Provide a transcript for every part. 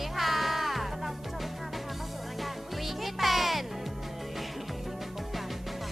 ดีค่ะตอนรับคุณผู้ชมทุกท่านนะคะเาสู่รายการวีคิเป็น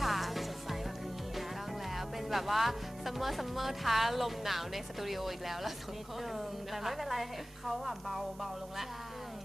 ค่ะสดใสแบบนี้นะต้องแล้วเป็นแบบว่าซัมเมอร์ซัมเมอร์ท้าลมหนาวในสตูดิโออีกแล้วแล้สองคนนึงแต่ไม่เป็นไรเขาแบบเบาเบาลงแล้ว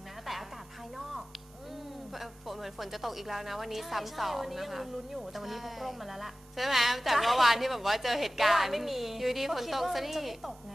นะแต่อากาศภายนอกฝนเหมือนฝนจะตกอีกแล้วนะ วันนี้ซ้ำสองนะคะวันนี้ลุ้นอยู่แต่วันนี้พกร่มมาแล้วล่ะใช่ไหมจากเมื่อวานที่แบบว่าเจอเหตุการณ์ไม่มีอยู่ดีฝนตกซะนี่จะไม่ตกไง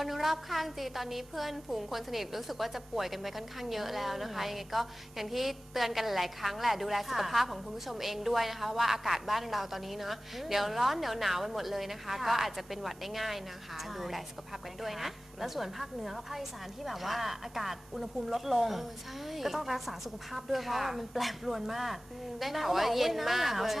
คนรอบข้างจีตอนนี้เพื่อนฝูงคนสนิทรู้สึกว่าจะป่วยกันไปค่อนข้างเยอะแล้วนะคะยังไงก็อย่างที่เตือนกันหลายๆครั้งแหละดูแลสุขภาพของคุณผู้ชมเองด้วยนะคะเพราะว่าอากาศบ้านเราตอนนี้เนาะอืมเดี๋ยวร้อนเดี๋ยวหนาวไปหมดเลยนะคะค่ะก็อาจจะเป็นหวัดได้ง่ายนะคะใช่ดูแลสุขภาพกันด้วยนะแล้วส่วนภาคเหนือกับภาคอีสานที่แบบค่ะว่าอากาศอุณหภูมิลดลงเออใช่ก็ต้องรักษาสุขภาพด้วยเพค่ะราะว่ามันแปรปรวนมากอืมได้ข่าวว่าเย็นมากเลยใ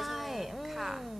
ช่ค่ะอืม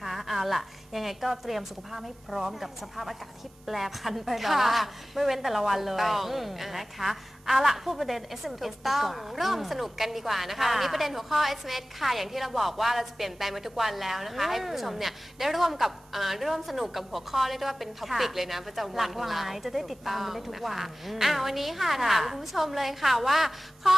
นะคะเอาล่ะ ยังไงก็เตรียมสุขภาพให้พร้อมกับสภาพอากาศที่แปรผันไปแบบว่าค่ะไม่เว้นแต่ละวันเลยถูกต้องอืมอะ นะคะเอาล่ะพูดประเด็น ถู SMS กต้องดีกว่าเริ่มอืสนุกกันดีกว่านะคะค่ะวันนี้ประเด็นหัวข้อ SMS ค่ะอย่างที่เราบอกว่าเราจะเปลี่ยนแปลงไปทุกวันแล้วนะคะอืม ให้คุณผู้ชมเนี่ยได้ร่วมกับเอ่อร่วมสนุกกับหัวข้อเรียกได้ว่าเป็นท็อปิกค่ะเลยนะประจำหวัลานกของหเราลายจะได้ติดตามกันได้ทุกวันถูอืต้องมนะคะอ่าวันนี้ค่ะค่ะ ถามคุณผู้ชมเลยค่ะว่า ข้อ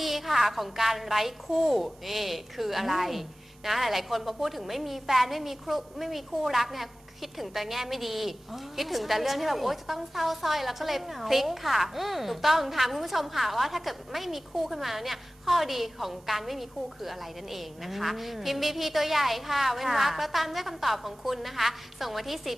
ดีค่ะของการไร้คู่นี่คืออะไร อืม นะหลายๆคนพอพูดถึงไม่มีแฟนไม่มีคู่ไม่มีคู่รักเนี่ย คิดถึงแต่แง่ไม่ดี อ๋อคิดถึงแต่เรื่องที่แบบใช่โอ๊ยจะต้องเศร้าสร้อยแล้วก็เลยจะเหงาพลิกค่ะ อืม ถูกต้องถามคุณผู้ชมค่ะว่าถ้าเกิดไม่มีคู่ขึ้นมาแล้วเนี่ยข้อดีของการไม่มีคู่คืออะไรนั่นเองนะคะ อืม พิมพ์ BP ตัวใหญ่ค่ะเว้นวรรคค่ะ แล้วตามด้วยคำตอบของคุณนะคะ ส่งมาที่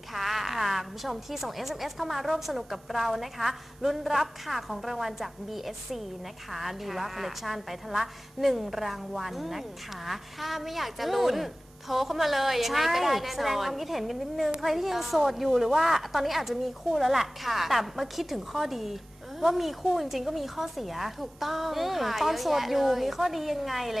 4890011 ค่ะ ค่ะคุณผู้ชมที่ส่ง SMS เข้ามาร่วมสนุกกับเรานะคะลุ้นรับค่ะของรางวัลจาก BSC นะคะดีว่าคอลเล t ชันไปทนละ 1 รางวัลอืมนะคะ ถ้าไม่อยากจะลุ้นอืม โทรเข้ามาเลยยังไงใช่ก็ได้แน่แสนดงอคนวามคิดเห็นกันนิดนึงใครที่ยังถูกต้องโสดอยู่หรือว่าตอนนี้อาจจะมีคู่แล้วแหละค่ะแต่มาคิดถึงข้อดีเออว่ามีคู่จริง ๆ ก็มีข้อเสียถูกต้องอืมค่ะตอนโสดอยู่เะแะเลมีข้อดียังไงอะไร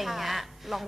อย่างเงี้ยลอง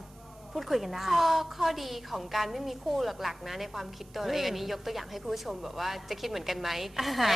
พูดคุยกันได้ ข้อข้อดีของการไม่มีคู่หลักๆนะในความคิดตัวเราเองอืมอันนี้ยกตัวอย่างให้คุณผู้ชมแบบว่าจะคิดเหมือนกันไหมอ่าแหม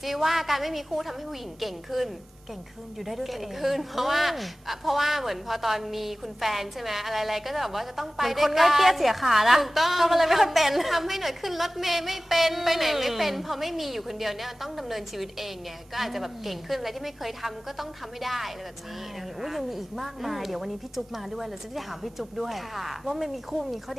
จีว่าการไม่มีคู่ทำให้ผู้หญิงเก่งขึ้น เก่งขึ้นอยู่ได้ด้วยตัเก่วงเองขึ้นเพราะว่าอืมอะเพราะว่าเหมือนพอตอนมีคุณแฟนใช่ไหมอะไรๆก็จะแบบว่าจะต้องไปเหมือนด้ควยนกัง่ายเกียจเสียขานะถูกต้องทำอะไรไม่ค่อยเป็นทำให้หน่อยขึ้นรถเมย์ไม่เป็นไปไหนไม่เป็นอืมพอไม่มีอยู่คนเดียวเนี่ยต้องดำเนินชีวิตเองไงก็อาจจะแบบเก่งขึ้นอะไรที่ไม่เคยทำก็ต้องทำให้ได้อะไรแบบใช่นี้นะคะ อุ๊ยยังมีอีกมากมาย อืมเดี๋ยววันนี้พี่จุ๊บมาด้วยเราจะได้ถามพี่จุ๊บด้วย ค่ะ ว่าไม่มีคู่มีข้อ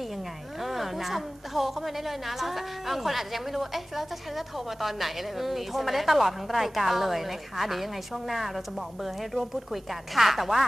ดียังไงเออ่าอคุณนะผู้ชมโท รเข้ามาได้เลยนะเราจะใช่ บางคนอาจจะยังไม่รู้ว่าเอ๊ะแล้วจะฉันจะโทรมาตอนไหนอะไรแบบนี้โทรมาใช่หได้ตลอดทั้งรายการเลยถูกต้องนะคะเลยค่ะเดี๋ยวยังไงช่วงหน้าเราจะบอกเบอร์ให้ร่วมพูดคุยกันนะค่ะคะแต่ว่า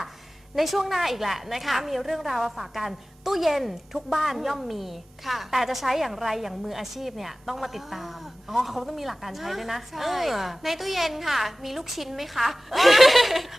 ในช่วงหน้าอีกแหละนะคะ มีเรื่องราวมาฝากกัน ตู้เย็นทุกบ้านย่อมมี ค่ะ แต่จะใช้อย่างไรอย่างมืออาชีพเนี่ยต้องมาติดตาม อ๋อเขาต้องมีหลักการใช้ด้วยนะใช่ออ ในตู้เย็นค่ะ มีลูกชิ้นไหมคะ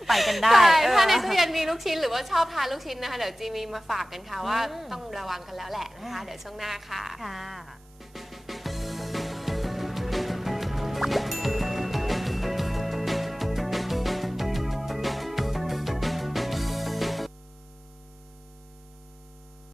ไปกันได้ถ้าในตู้เย็นมีลูกชิ้นหรือว่าชอบทานลูกชิ้นนะคะ เดี๋ยวจีมีมาฝากกันค่ะว่าต้องระวังกันแล้วแหละนะคะ เดี๋ยวช่วงหน้าค่ะ ค่ะ